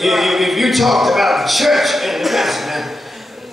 if, if you talked about the church and the pastor, now,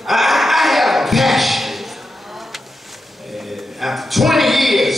I, I have a passion. Uh, after 20 years,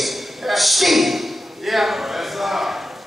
still, Yeah, that's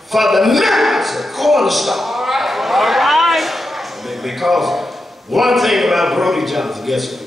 for the members of Cornerstone. All right. All right. Because one thing about Brodie Johnson, guess what?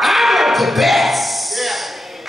I want the best Yeah.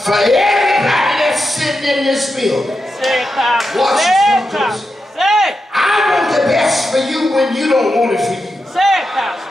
for everybody that's sitting in this building. Say it, Pastor. Watch this it, come Pastor. Say it. I want the best for you when you don't want it for you. Say it, Pastor.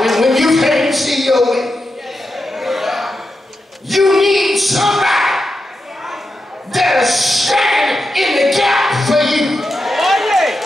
When, when you can't see your way, you need somebody that'll stand in the gap for you. Oh, yeah.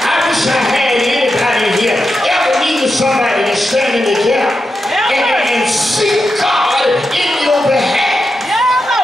I wish I had anybody here ever needed somebody to stand in the gap and, and seek God in your behalf. Yeah, no.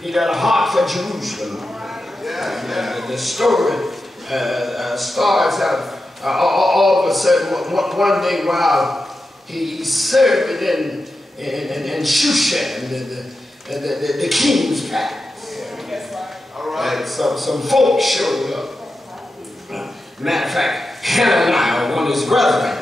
He got a heart for Jerusalem. Uh, the story uh, uh, starts out uh, all, all of a sudden one, one day while he served in in Shushan, the, the, the, the, king's palace. All right. And some, some folks showed up. Matter of fact, Hananiah, one of his brethren,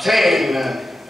came uh,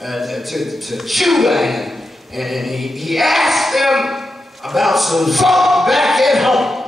uh, to, to, to and, and he, he asked them about some folk back at home.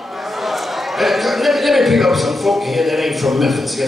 Uh, let, me, let me pick up some folk here that ain't from Memphis.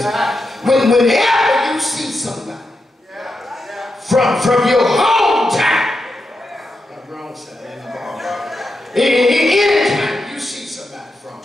When, whenever you see somebody from, from your hometown, I'm wrong side, ain't no ball. A- a- Anytime you see somebody from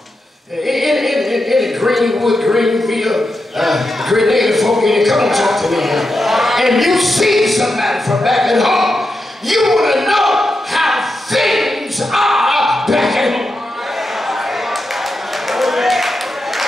in, in, in, in, in Greenwood, Greenville, uh, Grenada, folk, and come on, talk to me. And you see somebody from back at home, you want to know how things are back at home.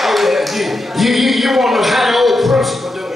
Oh, yeah, you, you, you, you want to know how the old principal doing.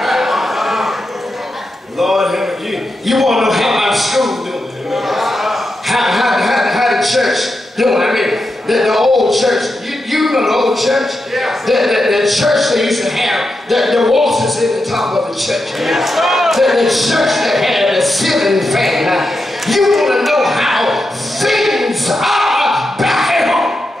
Lord help you. You want to know how my school doing. How, how, how, how the church doing. I mean, the, the old church. You, you know the old church? The, the, the church they used to have, the, the walls is in the top of the church. Yes. The, the church that had the ceiling fan. Now, you want to know how things are back at home.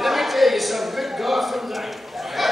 Let me tell you something, good God from life.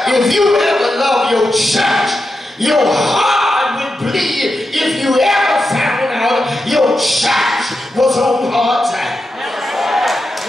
If you ever love your church, your heart would bleed if you ever found out your church was on hard time.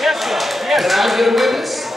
Yes, sir. Yes, Can sir. I get a witness?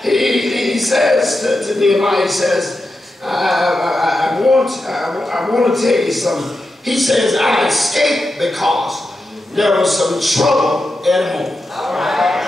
He, he says to, to Nehemiah, he says, I, I, I, want, uh, I, I want to tell you something. He says, I escaped because there was some trouble at home. Uh,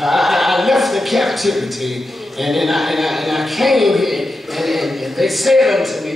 I, I left the captivity and then I, and I, and I came here and, and, and they said unto me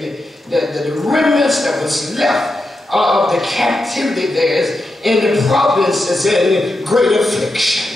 that, that the remnants that was left of the captivity there is in the province is in great affliction.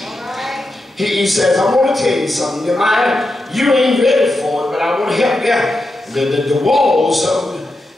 He, says, I want to tell you something. Nehemiah, you ain't ready for it, but I want to help you. The, the, the walls of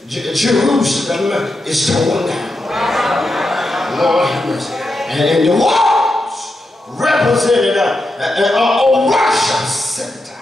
J- Jerusalem is torn down. Lord have mercy. And, and the walls represented a, a, a, worship center.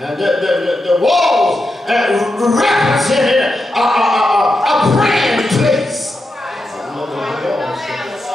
And the, the, the, the walls uh, represented a, a, a praying place.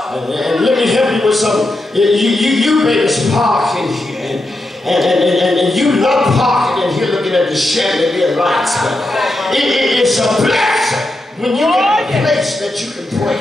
And, and let me help you with something. You, you, you park in here. And, and, and, and, and you love parking in here looking at the chandelier lights. But it, it, it's a blessing when you get a place that you can pray.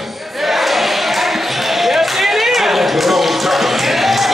Yes, it is. I got the wrong term.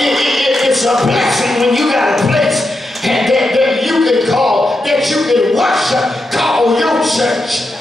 It, it, it's a blessing when you got a place and that, that you can call, that you can worship, call your church.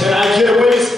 Can I get a witness?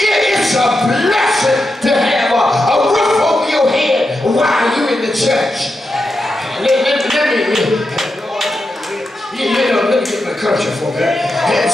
It is a blessing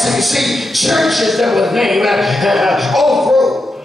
And see, see, churches that were named uh, uh, Oak Grove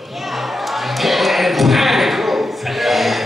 and Piney Grove.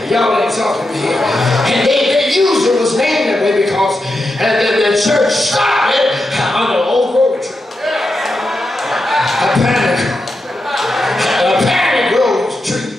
Y'all ain't talking here. And they, they usually was named that way because uh, the, the church started on the Oak Grove tree. A Grove. A Piney Grove tree.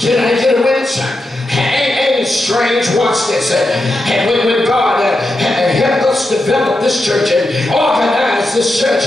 Can I get a witness? Ain't, ain't strange? Watch this. Uh, And when, when God uh, helped us develop this church and this church,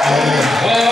Ghost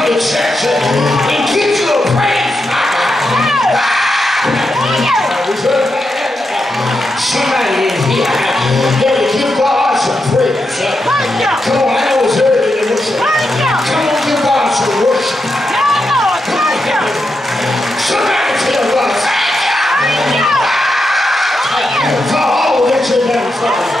you've done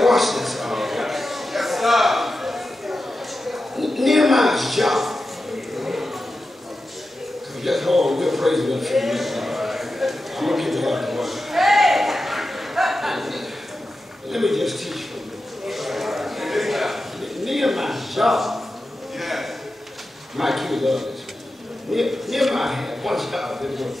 Nehemiah had one job that was,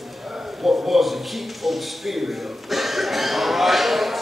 what was to keep folks' spirit up. All right.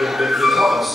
Be- be- Because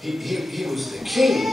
he, he, he was the king's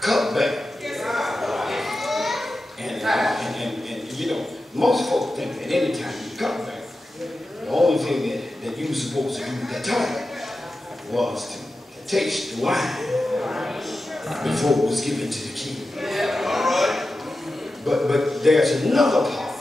cupbearer. And, and, and, and, you know, most folk think that any time you come back, the only thing that, that you were supposed to do at that time was to taste the wine before it was given to the king. But but there's another part,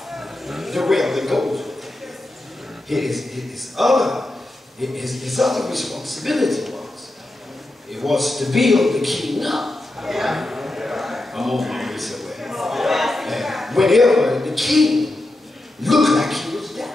the rail that goes with it. His, his other his, his other responsibility was it was to build the king up. I'm on my way somewhere. And whenever the king looked like he was down,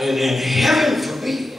and, and heaven forbid,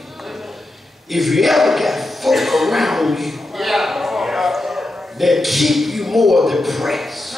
if you ever got folk around you that keep you more depressed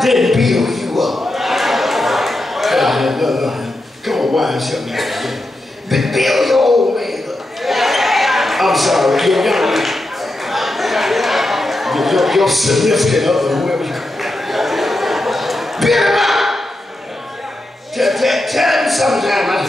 than build you up. Come on, why something out there? But build your old man up. I'm sorry, your young man. Your, your, significant other, whoever you Build him up. Tell, tell, tell him sometime,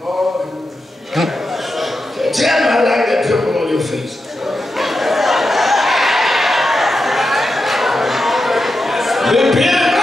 Lord, Tell me I like that pimple on your face. Little bit of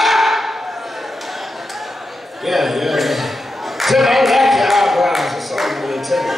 Yeah, yeah, yeah. Tell me I like your eyebrows or something when they tell me.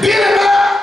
Beat him up!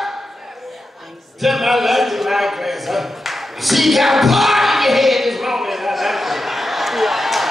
Tell me I like your eyeglass, huh? See, you got a part in your head this moment. I like it.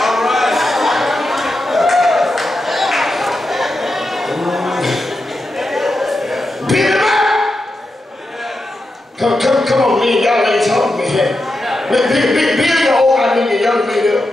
All right. Beat him up! Come, come, come on, man. Y'all ain't talking to me here. Man, Beat, beat, beat your old I mean your young lady up.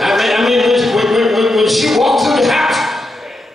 I mean, I mean, when, when, when, when she walked through the house,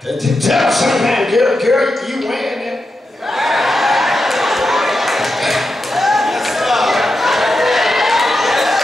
to, to tell something, girl, girl, you wearing that?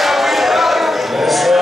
Yes, sir.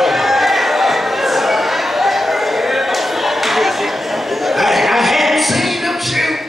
I, I hadn't seen them shoot.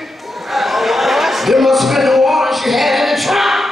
There must have been the ones you had in the trunk.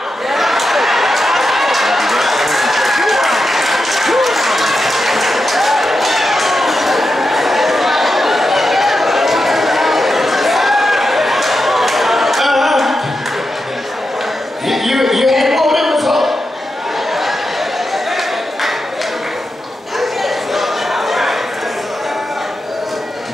Uh-huh. You, you, you had more than before.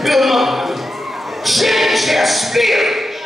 Build them up. Change their spirit.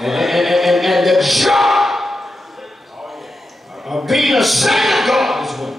And, and, and, and the joy of being a saint of God is when,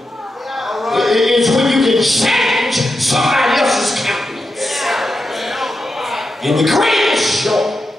i- is when you can change somebody else's countenance. And the greatest of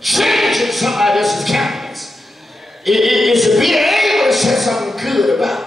changing somebody else's countenance i- i- is to be able to say something good about it.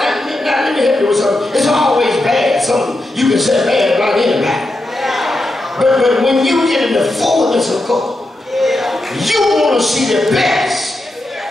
Now, now, let me help you with something. It's always bad, something you can say bad about anybody. But, but when you get in the fullness of God, you want to see the best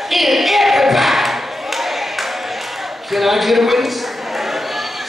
in everybody. Can I get a witness?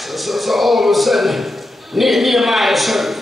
So, so, so all of a sudden, Ne- Nehemiah served.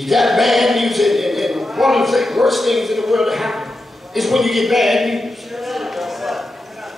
He got bad news, and, and, and one of the worst things in the world to happen is when you get bad news.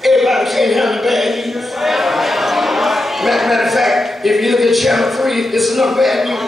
Everybody can't handle bad news. Matter, matter of fact, if you look at channel 3, it's enough bad news.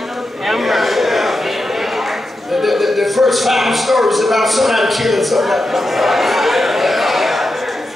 The, the, the, the first five stories about somebody killing somebody.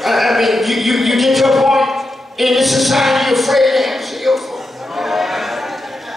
I, I mean, you, you, you get to a point in this society you're afraid to answer your phone.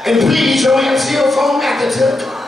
And please don't answer your phone after 10 o'clock.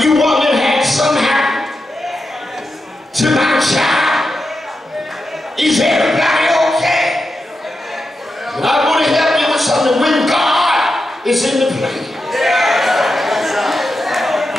You want to have somehow to my child. Is everybody okay? And I want to help you with something when God is in the play.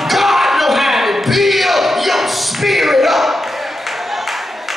God know how to build your spirit up.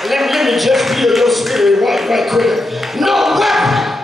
And let me, let me just build your spirit right, right quick. No weapon.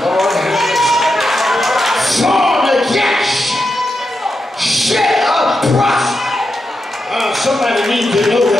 Lord have mercy. Formed against shall prosper. Uh, somebody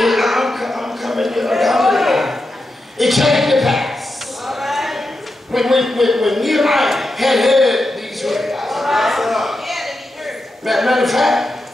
I'm, I'm coming coming here. It came to pass. When, when, when, when Nehemiah had heard these words. Matter, of fact,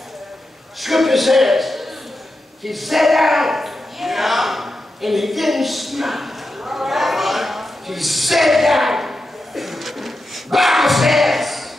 scripture says he sat down and he didn't smile. He sat down. Bible says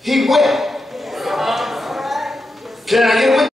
he wept. Can I get